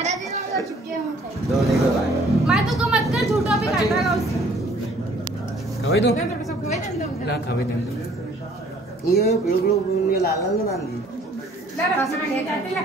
मेरा दिन उनका चिपके हुए थे दो नहीं दो भाई। मैं तो को मत कर झूठो पे काट रहा उसे। खवे दो। मैं सब खवे दे दो ला खवे दे दो ये ब्लू ब्लू ये लाल लाल ने बाँध दी। ला रहा से मैं काट ले।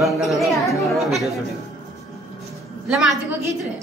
रंगा रंगा वीडियो शूटिंग ला माजी को खींच रहे।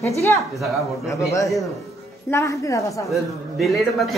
खींच लिया? जैसा का फ़ोटो भेज दो लगा के जरा सा डिलीट मत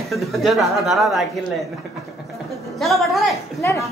जो धारा धारा दाखिल ले। चलो बैठा रे। ले रे।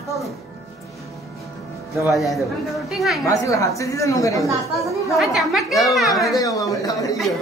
जब आ जाए जब रोटी खाएँगे। मासी हाथ से सीधे नो करेंगे हाँ चम्मच के ना मैं गया हूँ मैं डाल रही हूँ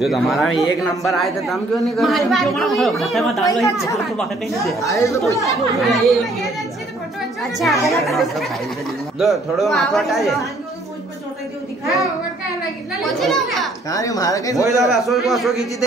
जो हमारा एक नंबर आए तो थे हम क्यों नहीं कर तो अच्छा, अच्छा तो दो थोड़ा माथा हटाइए कहाँ रे महाराज वही लगा सो को सो खींची दे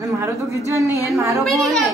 दादा को दे मारो तो खींचो नहीं है मारो कौन है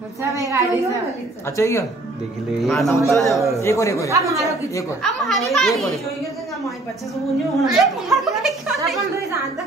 मुझसे वे गाड़ी से अच्छा ये देख ले एक नंबर एक और एक और अब मारो खींचो एक और अब हमारी बारी एक और अपन तो शांत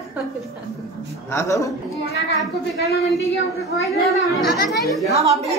हाँ करूँ मोना का आपको पिकलना मंडी के ऊपर खोई दे ना आगा खाई हाँ बाप रे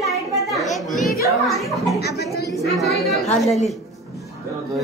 लाइट बता एक लीजिए आप चली हाँ ले ली चलो दो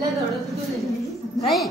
ले दौड़ो तू ले नहीं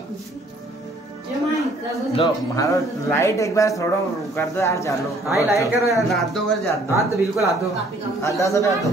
लो मारो लाइट एक बार थोड़ा कर दो यार चालू। हाँ, लाइट करो यार। रात दो कर जात हाथ बिल्कुल हाथ दो। आधा सब हाथ दो।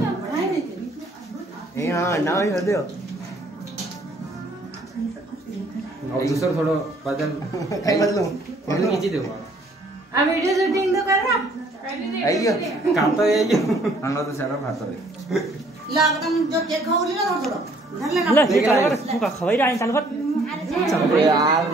ये हाँ ना ही कर दो। और दूसरा थोड़ा बदल। कहीं बदलूं बदल नीचे दो। अब वीडियो शूटिंग तो कर रहा आइयो काम तो ये हम तो सारा खाता है। ला एकदम जो केक खाओ ली ना थोड़ा। धर लेना। ल खवाई रहा है चालू कर अरे यार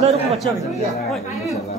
ल रुको बच्चा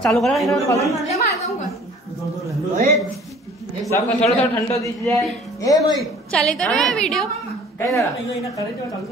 चालू करा इधर चालू मार दूँगा सबको थोड़ा थोड़ा ठंडा दीजिए ए भाई चली तो रहे वीडियो कहीं ना तो चालू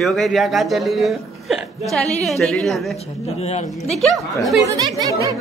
यो कहीं रिया कहाँ चली रही है चली रही चली रही है चल देखियो फिर से देख देख देख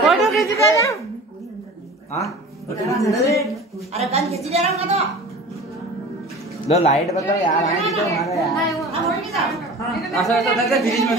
फ़ोटो खींच रहा है हाँ अरे कान खींच रहा तो लो लाइट बताओ यार आए तो हमारे यार। ऐसा ऐसा रहा फ्रिज में।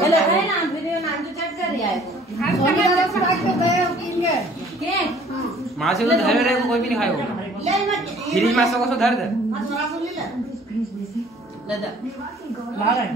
चलो है ना वीडियो नाम तो चेक कर रहा है। सोनी वाला बात कर गए हो किन के। के? माँ से तो धरे रहे कोई भी नहीं खाएगा। ले मत फ्रिज में सबको सो धर दे? हाँ थोड़ा सुन ले दादा बाहर है।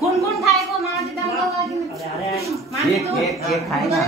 कौन कौन खाएगा? माँ से दम लगा के अरे अरे ये केक केक खाएगा।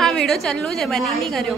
हाँ वीडियो चालू है बनी नहीं करियो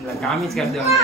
काम ही कर दे हाँ।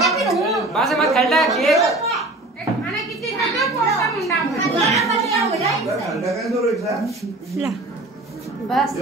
जा फिर हूँ माँ से मत खड़ा केक हो जाए बस